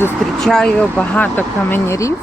зустрічаю багато каменярів,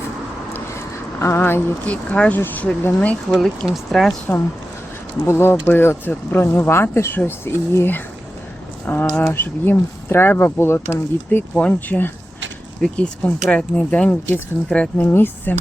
які кажуть, що для них великим стресом було би оце бронювати щось і щоб їм треба було там дійти конче в якийсь конкретний день, в якесь конкретне місце.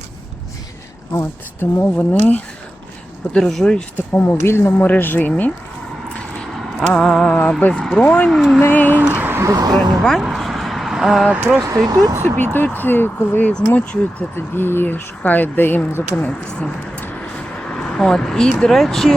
От, тому вони подорожують в такому вільному режимі. А, без броней, без бронювань. А, просто йдуть собі, йдуть, коли змучуються, тоді шукають, де їм зупинитися. От. І, до речі,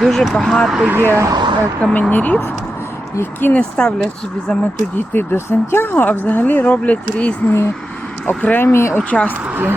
дуже багато є е, каменярів, які не ставлять собі за мету дійти до Сантьяго, а взагалі роблять різні окремі участки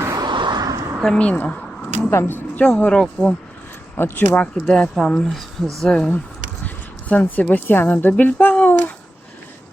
каміну. Ну, там, цього року от чувак іде там з Сан-Себастьяна до Більбао.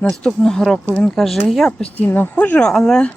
Наступного року він каже, я постійно ходжу, але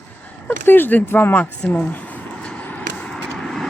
ну, тиждень-два максимум.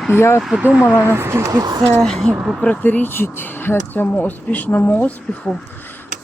Я подумала, наскільки це якби протирічить е, цьому успішному успіху,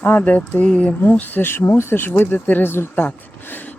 а де ти мусиш, мусиш видати результат.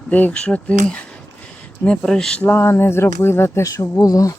Де якщо ти не пройшла, не зробила те, що було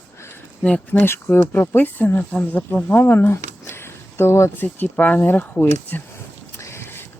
ну, як книжкою прописано, там заплановано, то це типа не рахується.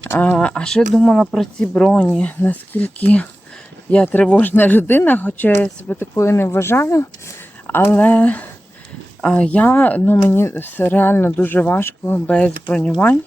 А, а ще думала про ці броні, наскільки я тривожна людина, хоча я себе такою не вважаю. Але а, я, ну, мені все реально дуже важко без бронювань.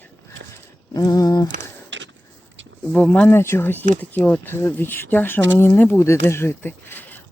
Бо в мене чогось є такі от відчуття, що мені не буде де жити.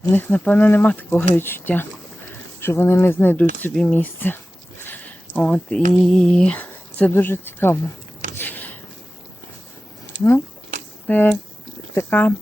У них, напевно, нема такого відчуття, що вони не знайдуть собі місця. От, і це дуже цікаво. Ну, це така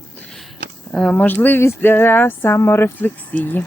е, можливість для саморефлексії.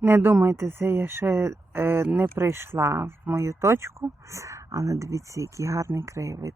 Не думайте, це я ще е, не прийшла в мою точку, але дивіться, який гарний краєвид.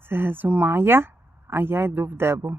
Це Зумая, а я йду в Дебу.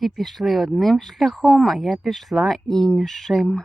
Всі пішли одним шляхом, а я пішла іншим.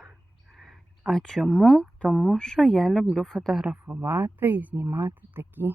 А чому? Тому що я люблю фотографувати і знімати такі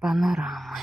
панорами.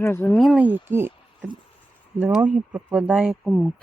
Розуміли, які дороги прокладає комут.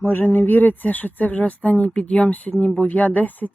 Може, не віриться, що це вже останній підйом сьогодні був. Я 10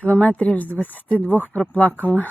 кілометрів з 22 проплакала.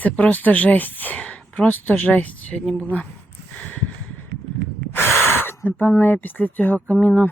Це просто жесть. Просто жесть сьогодні була. Напевно, я після цього каміну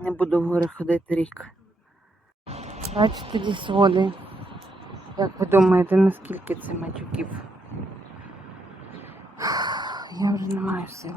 не буду в гори ходити рік. Бачите, ді своди. Як ви думаєте, наскільки це матюків? Я вже не маю сили.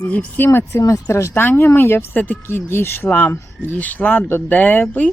Зі всіми цими стражданнями я все-таки дійшла. Дійшла до Деби.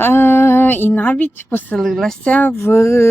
Е, і навіть поселилася в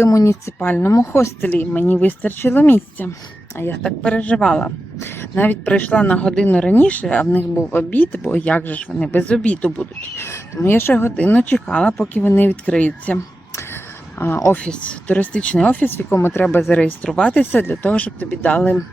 муніципальному хостелі. Мені вистачило місця. А я так переживала. Навіть прийшла на годину раніше, а в них був обід, бо як же ж вони без обіду будуть. Тому я ще годину чекала, поки вони відкриються. Офіс, туристичний офіс, в якому треба зареєструватися для того, щоб тобі дали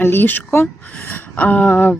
ліжко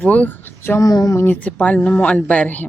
в цьому муніципальному альбергі.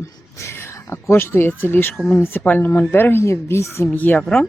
Коштує це ліжко в муніципальному альбергі 8 євро.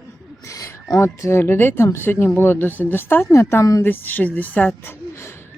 От е, людей там сьогодні було досить достатньо, там десь 60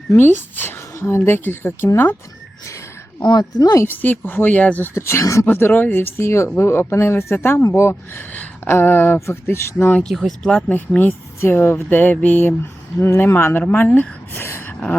місць, е, декілька кімнат. От, ну і всі, кого я зустрічала по дорозі, всі опинилися там, бо е, фактично якихось платних місць е, в Деві нема нормальних.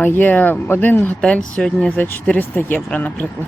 Е, є один готель сьогодні за 400 євро, наприклад.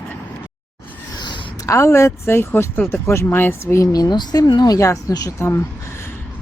Але цей хостел також має свої мінуси. Ну, ясно, що там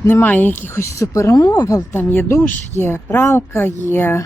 немає якихось суперумов, але там є душ, є пралка, є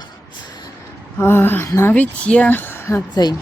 а, навіть є цей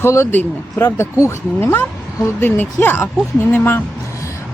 холодильник. Правда, кухні нема. Холодильник є, а кухні нема.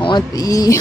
От, і,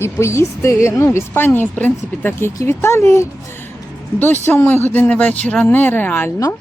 і поїсти ну, в Іспанії, в принципі, так як і в Італії, до 7 години вечора нереально.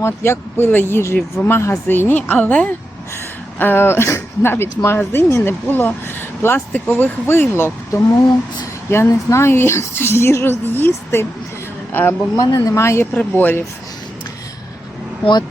От, я купила їжі в магазині, але е, навіть в магазині не було пластикових вилок, тому я не знаю, як цю їжу з'їсти, бо в мене немає приборів. От,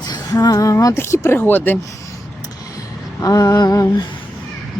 от такі пригоди.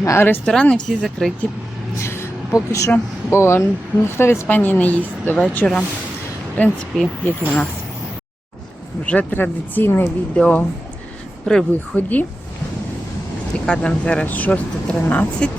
Ресторани всі закриті поки що, бо ніхто в Іспанії не їсть до вечора. В принципі, як і в нас. Вже традиційне відео при виході. Яка там зараз 6.13.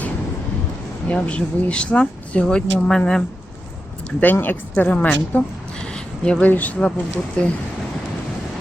Я вже вийшла. Сьогодні в мене день експерименту. Я вирішила побути.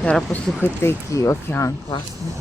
Зараз послухайте, який океан класний.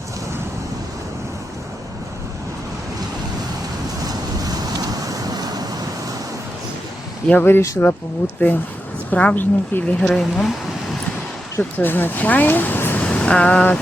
Я вирішила побути справжнім пілігримом. Що це означає?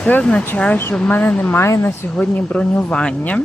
Це означає, що в мене немає на сьогодні бронювання.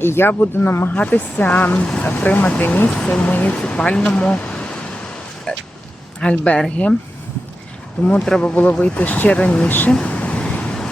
І я буду намагатися отримати місце в муніципальному е, альбергі. Тому треба було вийти ще раніше.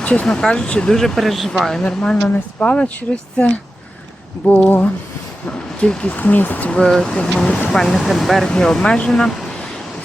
Чесно кажучи, дуже переживаю. Нормально не спала через це, бо кількість місць в цих муніципальних альбергі обмежена.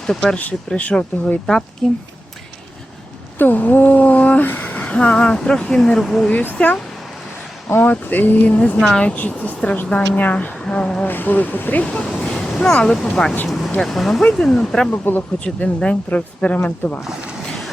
Хто перший прийшов, того і тапки. Того а, трохи нервуюся. От, і не знаю, чи ці страждання е, були потрібні. Ну, але побачимо, як воно вийде. Ну, треба було хоч один день проекспериментувати.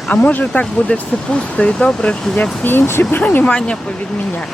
А може так буде все пусто і добре, що я всі інші бронювання повідміняю.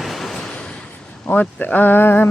От, е,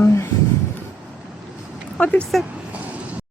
от і все.